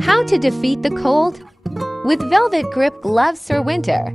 How to defeat the cold? With Velvet Grip Gloves for winter.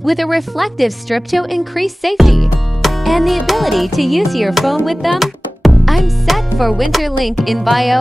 With a reflective strip to increase safety and the ability to use your phone with them, I'm set for winter link in bio